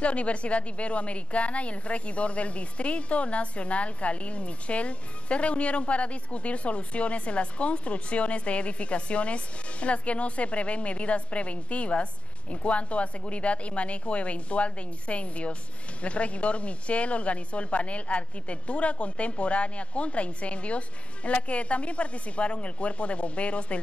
La Universidad Iberoamericana y el regidor del Distrito Nacional, Khalil Michel, se reunieron para discutir soluciones en las construcciones de edificaciones en las que no se prevén medidas preventivas en cuanto a seguridad y manejo eventual de incendios. El regidor Michel organizó el panel Arquitectura Contemporánea contra Incendios, en la que también participaron el Cuerpo de Bomberos del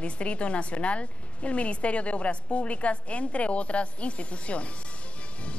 Distrito Nacional y el Ministerio de Obras Públicas, entre otras instituciones.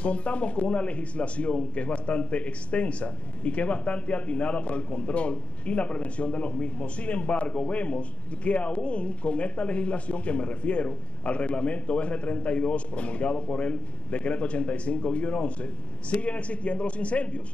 Contamos con una legislación que es bastante extensa y que es bastante atinada para el control y la prevención de los mismos. Sin embargo, vemos que aún con esta legislación que me refiero al reglamento R32 promulgado por el decreto 85-11, siguen existiendo los incendios.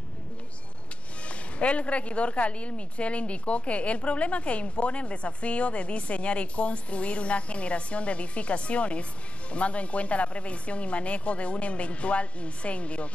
El regidor Khalil Michel indicó que el problema que impone el desafío de diseñar y construir una generación de edificaciones, tomando en cuenta la prevención y manejo de un eventual incendio.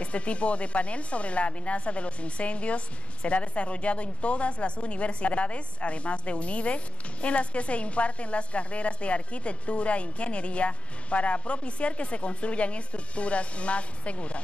Este tipo de panel sobre la amenaza de los incendios será desarrollado en todas las universidades, además de UNIDE, en las que se imparten las carreras de arquitectura e ingeniería para propiciar que se construyan estructuras más seguras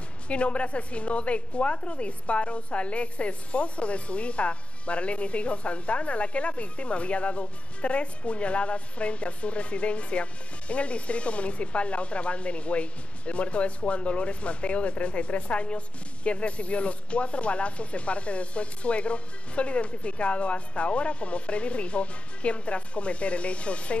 y nombre asesinó de cuatro disparos al ex esposo de su hija, Marlene Rijo Santana, a la que la víctima había dado tres puñaladas frente a su residencia en el distrito municipal La Otra Banda en Higüey. El muerto es Juan Dolores Mateo, de 33 años, quien recibió los cuatro balazos de parte de su ex suegro, solo identificado hasta ahora como Freddy Rijo, quien tras cometer el hecho se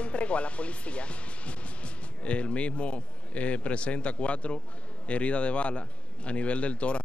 entregó a la policía. El mismo eh, presenta cuatro heridas de bala a nivel del tórax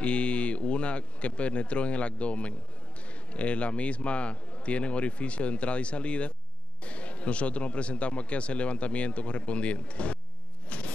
y una que penetró en el abdomen. Eh, la misma tiene orificio de entrada y salida. Nosotros nos presentamos aquí a hacer el levantamiento correspondiente.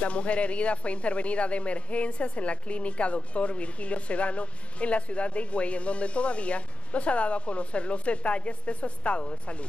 La mujer herida fue intervenida de emergencias en la clínica Doctor Virgilio Sedano en la ciudad de Higüey, en donde todavía no se ha dado a conocer los detalles de su estado de salud.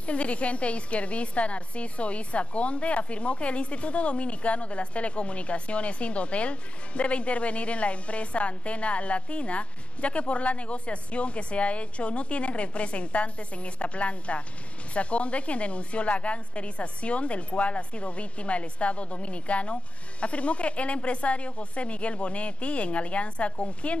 El dirigente izquierdista Narciso Isa Conde afirmó que el Instituto Dominicano de las Telecomunicaciones Indotel debe intervenir en la empresa Antena Latina, ya que por la negociación que se ha hecho no tienen representantes en esta planta. Isa Conde, quien denunció la gangsterización del cual ha sido víctima el Estado Dominicano, afirmó que el empresario José Miguel Bonetti, en alianza con quien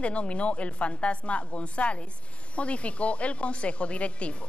denominó el fantasma González, modificó el consejo directivo.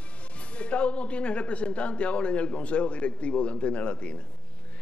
El Estado no tiene representante ahora en el Consejo Directivo de Antena Latina.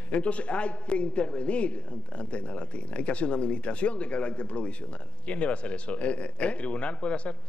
Entonces hay que intervenir Antena Latina, hay que hacer una administración de carácter provisional. ¿Quién debe hacer eso? Eh, eh, ¿El eh. tribunal puede hacerlo?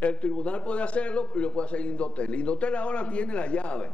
El tribunal puede hacerlo, y lo puede hacer Indotel. Indotel ahora tiene la llave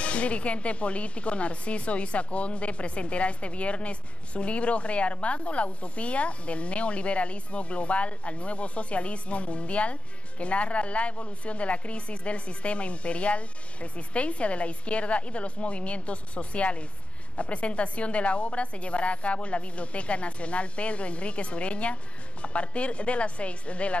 el dirigente político Narciso Isaconde presentará este viernes su libro Rearmando la utopía del neoliberalismo global al nuevo socialismo mundial, que narra la evolución de la crisis del sistema imperial, resistencia de la izquierda y de los movimientos sociales. La presentación de la obra se llevará a cabo en la Biblioteca Nacional Pedro Enrique Sureña a partir de las 6 de la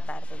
tarde.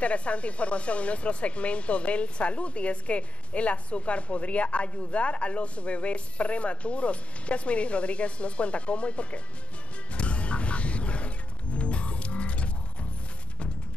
Interesante información en nuestro segmento del salud y es que el azúcar podría ayudar a los bebés prematuros. Yasmiri Rodríguez nos cuenta cómo y por qué.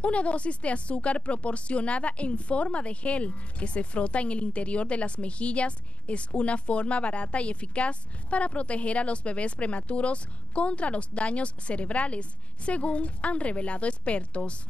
Una dosis de azúcar proporcionada en forma de gel que se frota en el interior de las mejillas es una forma barata y eficaz para proteger a los bebés prematuros contra los daños cerebrales, según han revelado expertos.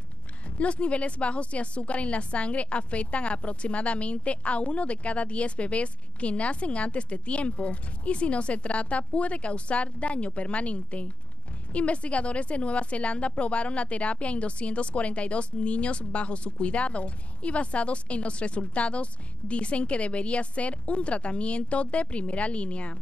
Los niveles bajos de azúcar en la sangre afectan aproximadamente a uno de cada diez bebés que nacen antes de tiempo y si no se trata puede causar daño permanente. Investigadores de Nueva Zelanda probaron la terapia en 242 niños bajo su cuidado y basados en los resultados dicen que debería ser un tratamiento de primera línea.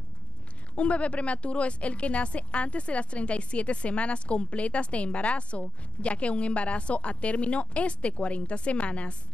Un bebé prematuro es el que nace antes de las 37 semanas completas de embarazo, ya que un embarazo a término es de 40 semanas.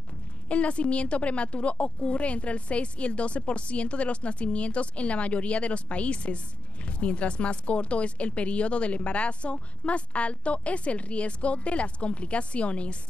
El nacimiento prematuro ocurre entre el 6 y el 12% de los nacimientos en la mayoría de los países. Mientras más corto es el periodo del embarazo, más alto es el riesgo de las complicaciones.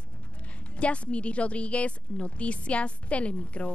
Yasmiri Rodríguez, Noticias Telemicro.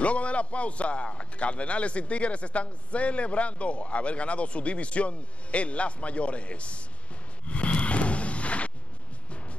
Luego de la pausa, Cardenales y Tigres están celebrando haber ganado su división en las mayores.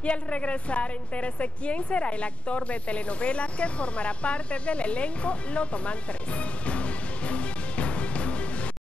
Y al regresar, entérese quién será el actor de telenovela que formará parte del elenco Lo Toman 3.